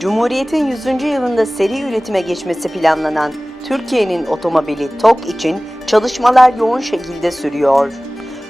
Cumhuriyet'in 100. yılında seri üretime geçmesi planlanan Türkiye'nin otomobili TOG için çalışmalar yoğun şekilde sürüyor.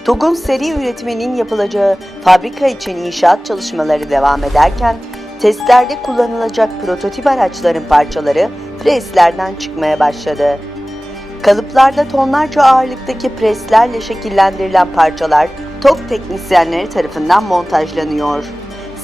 TOG'un seri üretiminin yapılacağı fabrika için inşaat çalışmaları devam ederken, testlerde kullanılacak prototip araçların parçaları preslerden çıkmaya başladı. Kalıplarda tonlarca ağırlıktaki preslerle şekillendirilen parçalar TOG teknisyenleri tarafından montajlanıyor.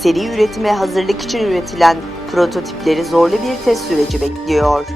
Seri üretime hazırlık için üretilen prototipleri zorlu bir test süreci bekliyor.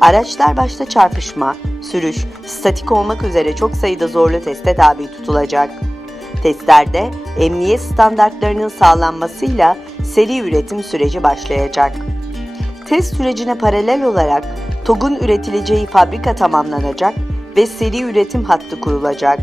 Araçlar başta çarpışma, sürüş, statik olmak üzere çok sayıda zorlu teste tabi tutulacak. Testlerde emniyet standartlarının sağlanmasıyla seri üretim süreci başlayacak. Test sürecine paralel olarak TOG'un üretileceği fabrika tamamlanacak ve seri üretim hattı kurulacak.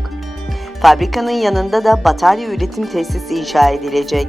Fabrikanın yanında da batarya üretim tesisi inşa edilecek.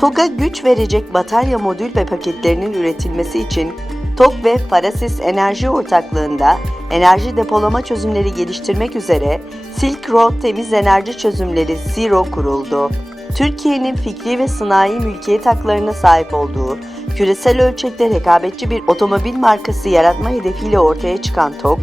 TOG'a güç verecek batarya modül ve paketlerinin üretilmesi için TOG ve Farasis Enerji Ortaklığı'nda enerji depolama çözümleri geliştirmek üzere Silk Road Temiz Enerji Çözümleri Zero kuruldu. Türkiye'nin fikri ve sanayi mülkiyet haklarına sahip olduğu, küresel ölçekte rekabetçi bir otomobil markası yaratma hedefiyle ortaya çıkan TOG,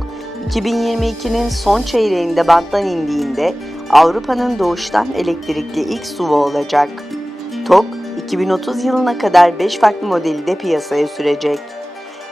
2022'nin son çeyreğinde banttan indiğinde Avrupa'nın doğuştan elektrikli ilk SUV olacak. TOG, 2030 yılına kadar 5 farklı modeli de piyasaya sürecek.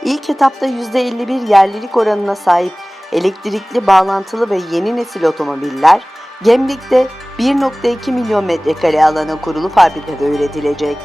İlk etapta %51 yerlilik oranına sahip elektrikli bağlantılı ve yeni nesil otomobiller, Gemlik'te 1.2 milyon metrekare alana kurulu fabrikada üretilecek.